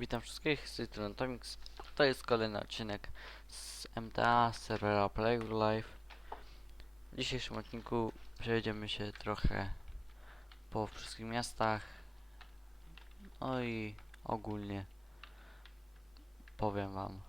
Witam wszystkich, z Tomix. To jest kolejny odcinek z MTA, z serwera Play Live. W dzisiejszym odcinku przejedziemy się trochę po wszystkich miastach. No i ogólnie powiem wam,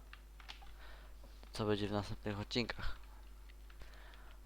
co będzie w następnych odcinkach.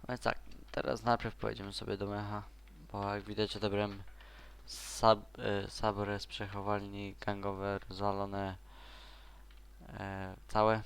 No więc tak, teraz najpierw pojedziemy sobie do Mecha, bo jak widać odebrałem sab, e, sabre z przechowalni gangowe rozwalone e, całe.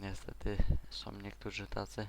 Niestety są niektórzy tacy.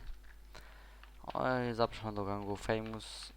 Zapraszam do gangu Famous.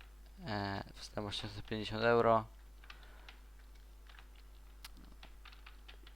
E, wstęp 850 euro.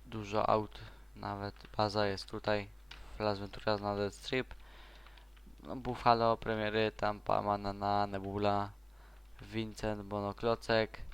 Dużo aut, nawet baza jest tutaj. Las Venturas na Dead Strip. No, Buffalo, premiery, Tampa, Manana, Nebula, Vincent, Bonoklocek.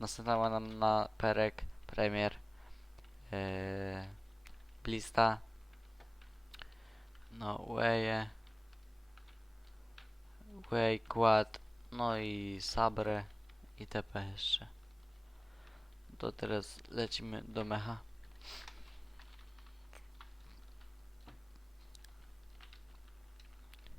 Następna na, na Perek, Premier, yy, Blista, no Weje, Way, Quad, no i Sabre i TP jeszcze. To teraz lecimy do mecha.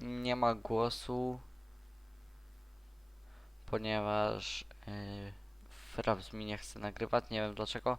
Nie ma głosu, ponieważ yy, Fraps mi nie chce nagrywać, nie wiem dlaczego.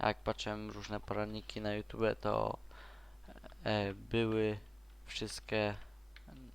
Jak patrzyłem różne poradniki na YouTube, to yy, były wszystkie.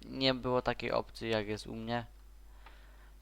Nie było takiej opcji jak jest u mnie.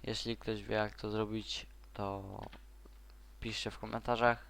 Jeśli ktoś wie jak to zrobić, to piszcie w komentarzach.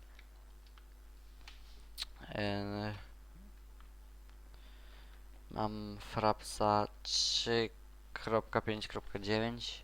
Mam Frapsa 3.5.9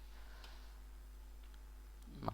No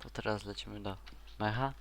To teraz lecimy do mecha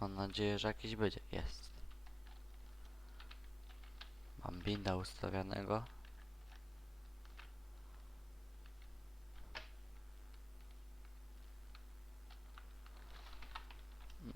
Mam nadzieję, że jakiś będzie. Jest. Mam binda ustawionego.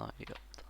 No i oto.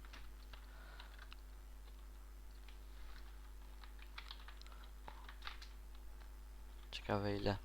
Ciekawe ile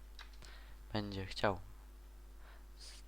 będzie chciał.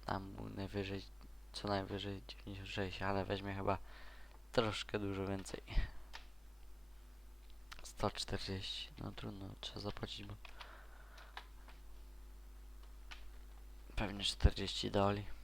Tam mu najwyżej, co najwyżej 96, ale weźmie chyba troszkę dużo więcej. 140, no trudno, trzeba zapłacić, bo pewnie 40 doli.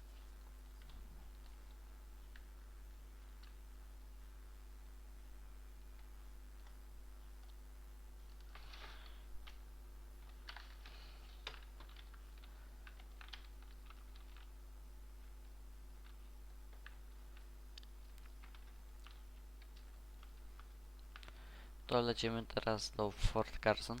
To lecimy teraz do Fort Carson.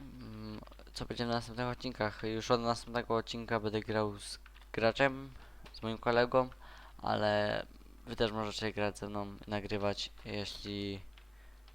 Mm, Co będzie w następnych odcinkach? Już od następnego odcinka będę grał z graczem, z moim kolegą, ale wy też możecie grać ze mną i nagrywać, jeśli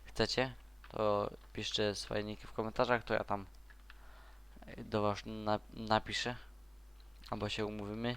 chcecie. To piszcie swoje niki w komentarzach, to ja tam do was na napiszę, albo się umówimy.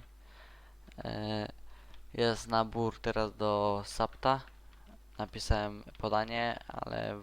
E, jest nabór teraz do SAPTA. Napisałem podanie, ale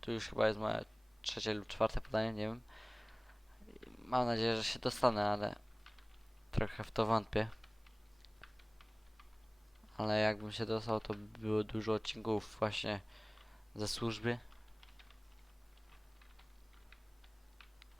tu już chyba jest moje trzecie lub czwarte podanie, nie wiem. Mam nadzieję, że się dostanę, ale trochę w to wątpię. Ale jakbym się dostał, to by było dużo odcinków właśnie ze służby.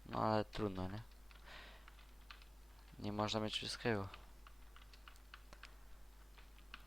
No ale trudno, nie? Nie można mieć wszystkiego.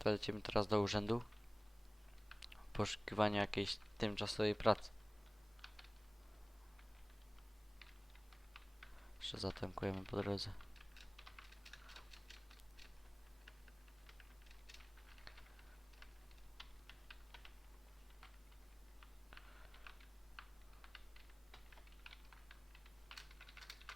To lecimy teraz do urzędu. W poszukiwaniu jakiejś tymczasowej pracy. Jeszcze zatankujemy po drodze.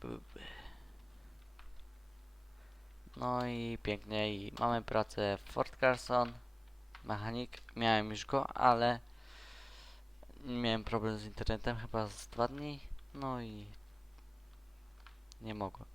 Byłby. No i pięknie i mamy pracę w Fort Carson. Mechanik. Miałem już go, ale miałem problem z internetem chyba z dwa dni. No i nie mogłem.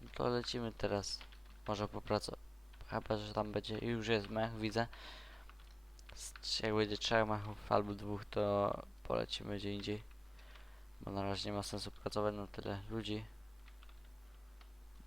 No To lecimy teraz. Może po pracy. Chyba, że tam będzie. Już jest mech, widzę. Z- Jak będzie trzech mechów albo dwóch, to polecimy gdzie indziej. Bo na razie nie ma sensu pracować na tyle ludzi.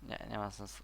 Nie, nie ma sensu.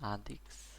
Adix.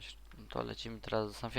Śr- no To lecimy teraz do San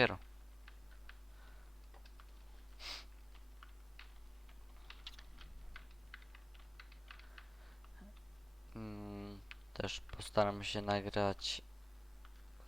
się nagrać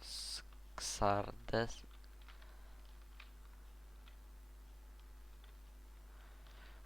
z Xardes.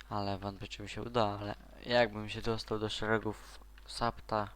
Ale wątpię czy mi się uda, ale jakbym się dostał do szeregów Sapta,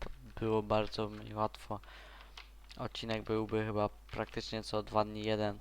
to było bardzo mi łatwo. Odcinek byłby chyba praktycznie co dwa dni jeden.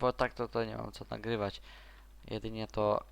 Bo tak to, to nie mam co nagrywać. Jedynie to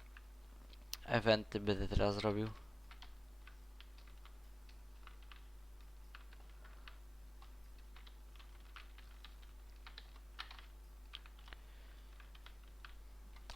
eventy będę teraz robił.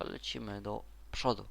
Lecimy do przodu.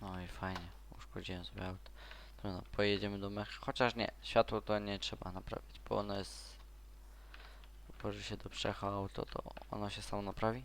No i fajnie, uszkodziłem sobie auto. Trudno, pojedziemy do mech. Chociaż nie, światło to nie trzeba naprawić, bo ono jest... Boże się do przecha auto, to ono się samo naprawi.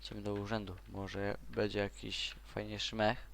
Idziemy do urzędu, może będzie jakiś fajniejszy mech.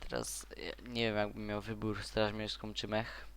Teraz nie wiem jakbym miał wybór straż miejską czy mech.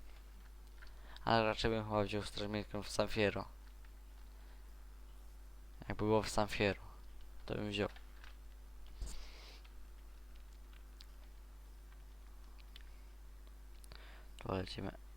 Ale raczej bym chyba wziął straż miejską w San Fierro. Jakby było w San Fierro, to bym wziął. To lecimy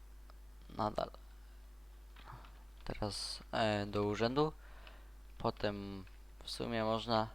nadal. Teraz e, do urzędu. Potem w sumie można,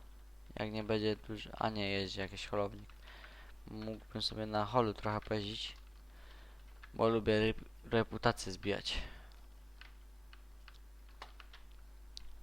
jak nie będzie dużo, a nie jeździ jakiś holownik. Mógłbym sobie na holu trochę pojeździć, bo lubię rep reputację zbijać.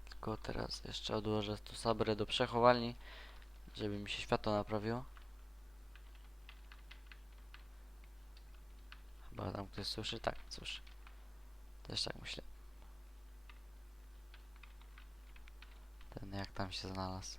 Tylko teraz jeszcze odłożę tu sabrę do przechowalni, żeby mi się światło naprawiło. Chyba tam ktoś słyszy? Tak, słyszy. Też tak myślę. Ten jak tam się znalazł.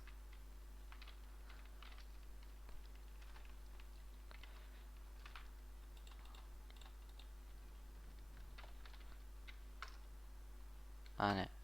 A nie.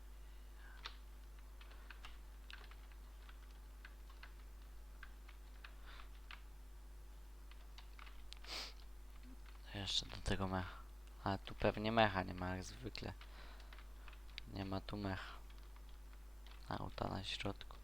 Jeszcze do tego mecha. Ale tu pewnie mecha nie ma jak zwykle. Nie ma tu mecha. Auta na środku.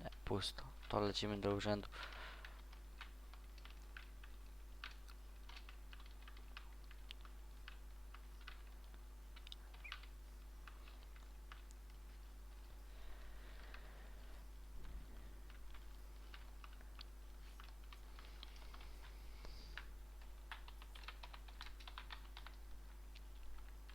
Nie, pusto. To lecimy do urzędu.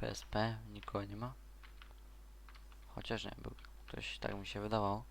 PSP, nikogo nie ma. Nie, był ktoś, tak mi się wydawało.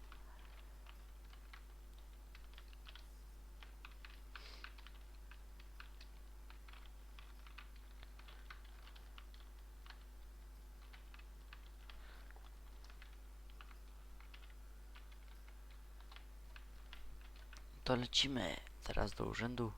To lecimy teraz do urzędu.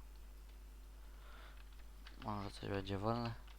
Może coś będzie wolne.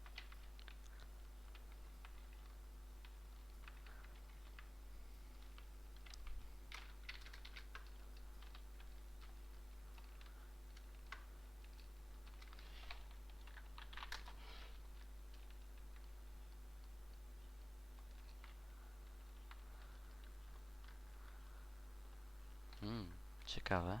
Ciekawe.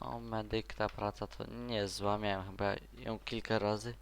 No, medyk, ta praca to nie jest zła. Miałem chyba ją kilka razy,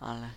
ale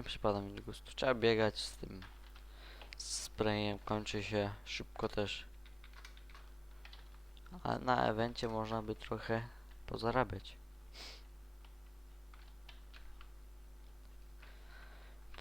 nie przypada mi do gustu. Trzeba biegać z tym sprayem, kończy się szybko też. A na evencie można by trochę pozarabiać.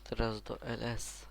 Teraz do LS.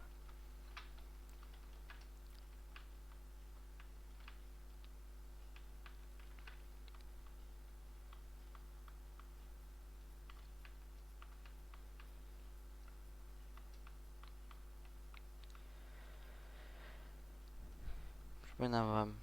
Przypominam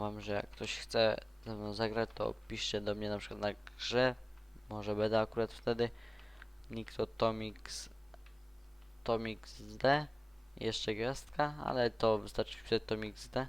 wam. Że jak ktoś chce ze mną zagrać, to piszcie do mnie na przykład na grze. Może będę akurat wtedy. Nick to Tomix. Tomix D. Jeszcze gwiazdka, ale to wystarczy wpisać D.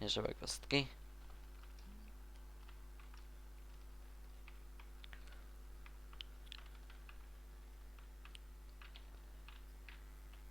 Nie trzeba gwiazdki.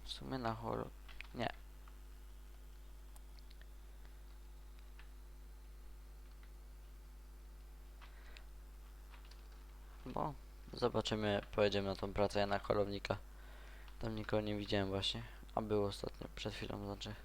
W sumie na horror. Nie. Bo zobaczymy, pojedziemy na tą pracę na kolownika. Tam nikogo nie widziałem właśnie. A było ostatnio, przed chwilą znaczy.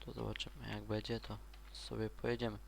To zobaczymy, jak będzie, to sobie pojedziemy.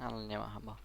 Ale nie ma chyba.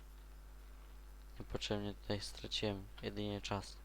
Niepotrzebnie tutaj straciłem jedynie czas.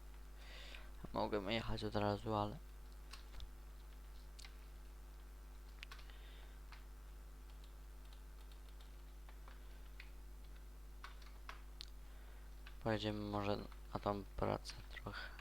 Mogłem jechać od razu, ale... Pojedziemy może na tą pracę trochę.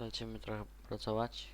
Lecimy trochę pracować.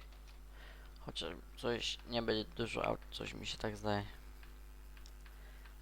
Chociaż coś nie będzie dużo aut, coś mi się tak zdaje.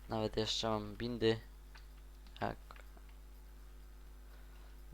Nawet jeszcze mam bindy. Jak.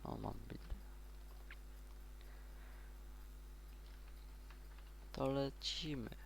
No mam bindy. To lecimy.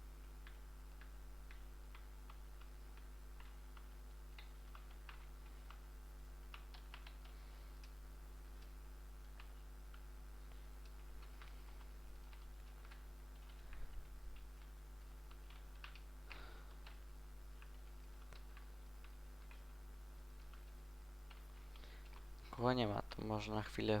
Nikogo nie ma, to można na chwilę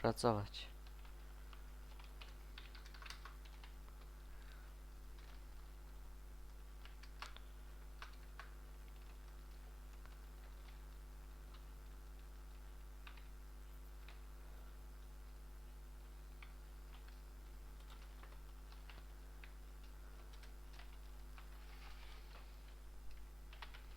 pracować.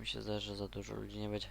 Mi się zdaje, że za dużo ludzi nie będzie.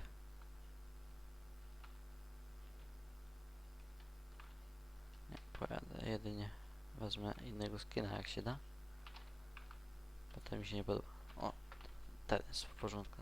Nie, pojadę jedynie wezmę innego skina jak się da. Potem mi się nie podoba. O, ten jest w porządku.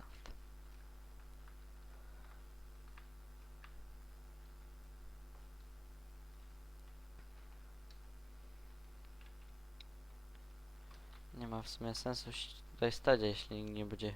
Nie ma w sumie sensu tutaj stać, jeśli nie będzie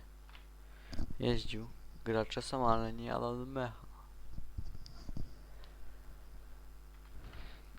jeździł. Gracze są, ale nie Alan Mecha.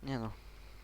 Nie no,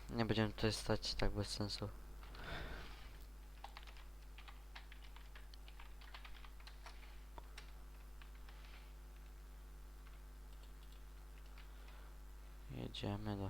nie będziemy tutaj stać tak bez sensu. Jedziemy do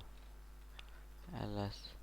LS.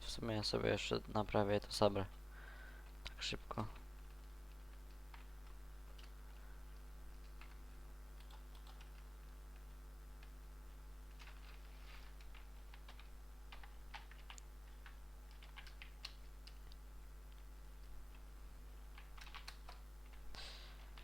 W ja sobie jeszcze naprawię to sabre. Tak szybko.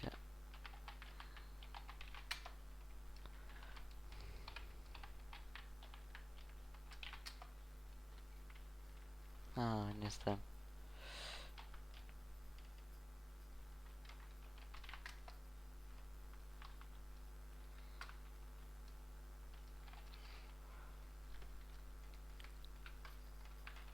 Sie- A, nie jestem.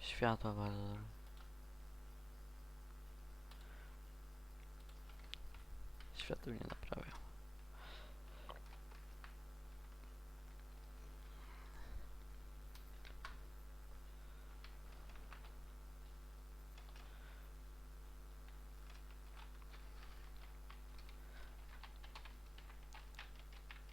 Światła bardzo. Światło nie naprawiał.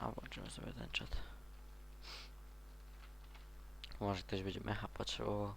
A, włączymy sobie ten czat. Może ktoś będzie mecha potrzebował.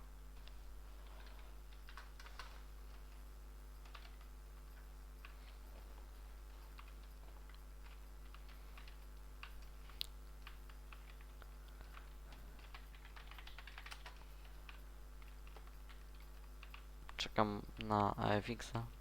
Czekam na AFX-a.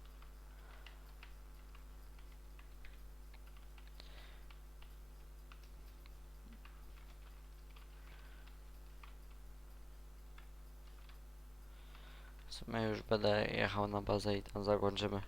W sumie już będę jechał na bazę i tam zakończymy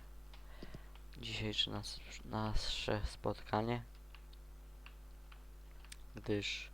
dzisiejsze nas, nasze spotkanie. Gdyż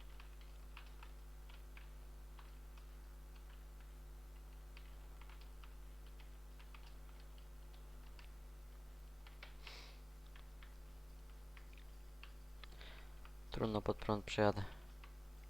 trudno pod prąd przejadę.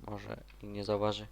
Może nikt nie zauważy.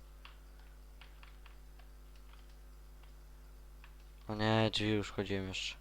O nie, drzwi już chodziłem jeszcze.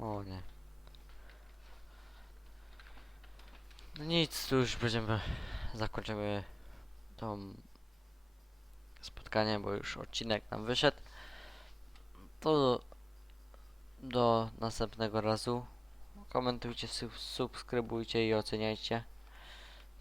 O nie. No nic, tu już będziemy, zakończymy to spotkanie, bo już odcinek nam wyszedł. To do, do następnego razu. Komentujcie, sub- subskrybujcie i oceniajcie.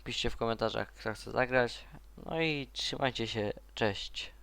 Piszcie w komentarzach, kto chce zagrać. No i trzymajcie się. Cześć.